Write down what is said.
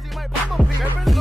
See my bumblebee.